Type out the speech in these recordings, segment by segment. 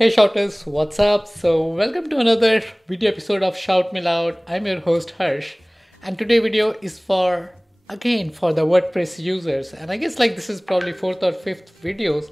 Hey shouters, what's up? So welcome to another video episode of Shout Me Loud. I'm your host Harsh and today video is for again for the WordPress users and I guess like this is probably fourth or fifth videos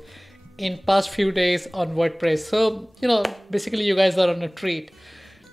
in past few days on WordPress. So you know basically you guys are on a treat.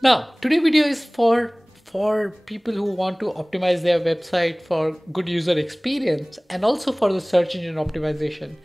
Now today video is for for people who want to optimize their website for good user experience and also for the search engine optimization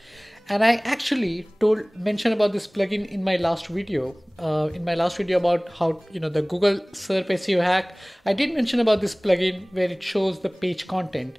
and I actually told mentioned about this plugin in my last video. Uh, in my last video about how you know the Google SERP SEO hack, I did mention about this plugin where it shows the page content,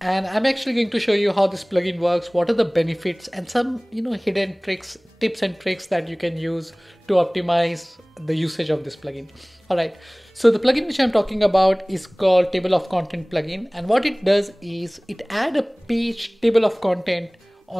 and I'm actually going to show you how this plugin works, what are the benefits, and some you know hidden tricks, tips and tricks that you can use to optimize the usage of this plugin. All right, so the plugin which I'm talking about is called Table of Content plugin, and what it does is it add a page table of content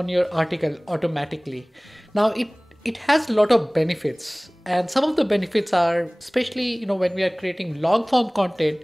on your article automatically. Now it it has a lot of benefits and some of the benefits are especially you know when we are creating long form content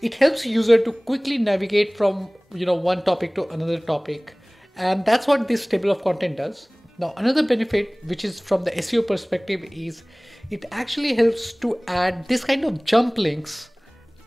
it helps user to quickly navigate from you know one topic to another topic and that's what this table of content does. Now another benefit which is from the seo perspective is it actually helps to add this kind of jump links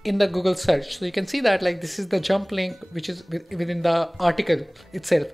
in the google search. So you can see that like this is the jump link which is within the article itself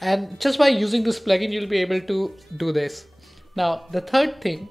and just by using this plugin you'll be able to do this. Now the third thing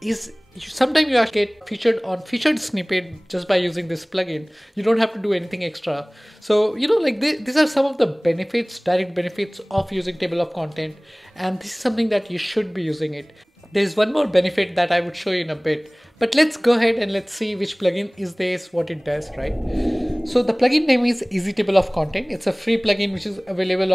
is sometimes you get featured on featured snippet just by using this plugin. You don't have to do anything extra. So you know like these are some of the benefits direct benefits of using table of content. And this is something that you should be using it. There's one more benefit that I would show you in a bit, but let's go ahead and let's see which plugin is this, what it does, right? So the plugin name is Easy Table of Content. It's a free plugin which is available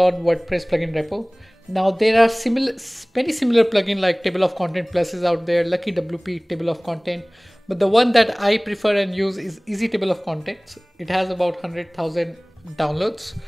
on WordPress plugin repo. Now there are similar, many similar plugin like Table of Content Plus is out there, Lucky WP Table of Content, but the one that I prefer and use is Easy Table of Contents. It has about 100,000 downloads.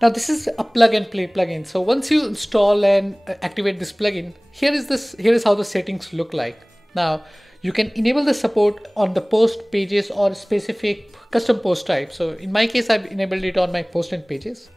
Now this is a plug and play plugin. So once you install and uh, activate this plugin, here is this here is how the settings look like. Now you can enable the support on the post pages or specific custom post type. So in my case, I've enabled it on my post and pages.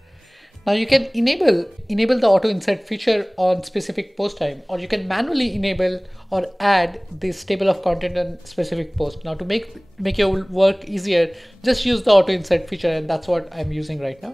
Now you can enable enable the auto insert feature on specific post type, or you can manually enable or add this table of content on specific post. Now to make make your work easier, just use the auto insert feature, and that's what I'm using right now.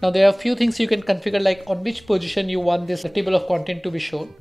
Now there are a few things you can configure like on which position you want this table of content to be shown.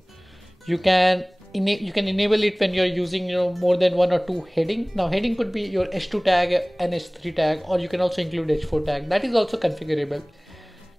You can you can enable it when you're using you know more than one or two heading. Now heading could be your H2 tag and H3 tag or you can also include H4 tag. That is also configurable.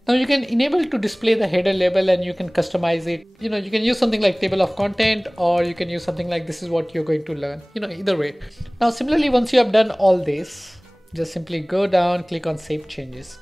Now you can enable to display the header label and you can customize it. You know, you can use something like table of content or you can use something like this is what you're going to learn. You know, either way. Now similarly, once you have done all this, just simply go down, click on save changes.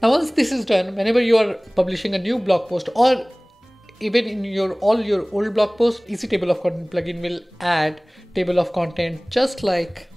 Now once this is done, whenever you are publishing a new blog post or even in your all your old blog post, Easy Table of Content plugin will add table of content just like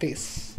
this.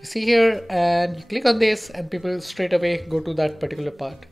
You see here and you click on this and people straight away go to that particular part.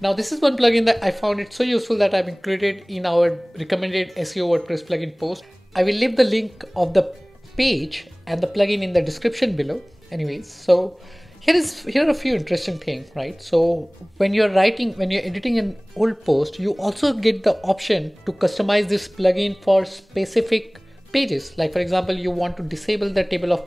Now this is one plugin that I found it so useful that I've included in our recommended SEO WordPress plugin post. I will leave the link of the page and the plugin in the description below. Anyways, so here is here are a few interesting things right? So when you're writing when you're editing an old post you also get the option to customize this plugin for specific pages. Like for example you want to disable the table of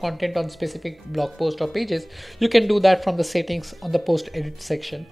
content on specific blog post or pages you can do that from the settings on the post edit section.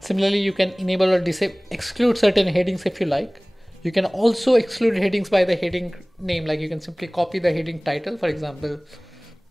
Similarly you can enable or disable exclude certain headings if you like. You can also exclude headings by the heading name. Like you can simply copy the heading title. For example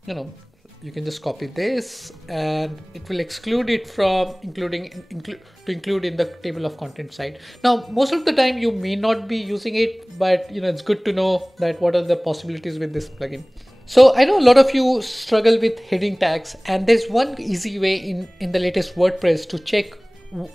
you know you can just copy this and it will exclude it from including include to include in the table of content side. Now most of the time you may not be using it but you know it's good to know that what are the possibilities with this plugin. So i know a lot of you struggle with heading tags and there's one easy way in in the latest wordpress to check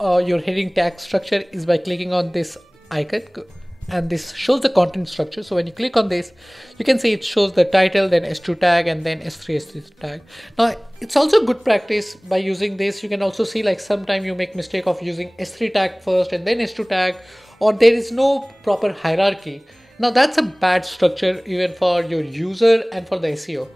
uh, your heading tag structure is by clicking on this icon and this shows the content structure. So when you click on this you can see it shows the title then H2 tag and then H3 H3 tag. Now it's also good practice by using this. You can also see like sometime you make mistake of using H3 tag first and then H2 tag or there is no proper hierarchy. Now that's a bad structure even for your user and for the seo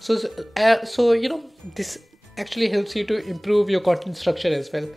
so uh, so you know this actually helps you to improve your content structure as well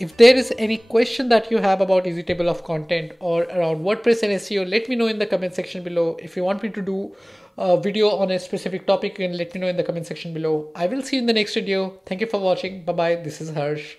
If there is any question that you have about easy table of content or around WordPress and SEO, let me know in the comment section below. If you want me to do a video on a specific topic, you can let me know in the comment section below. I will see you in the next video. Thank you for watching. Bye bye. This is Harsh.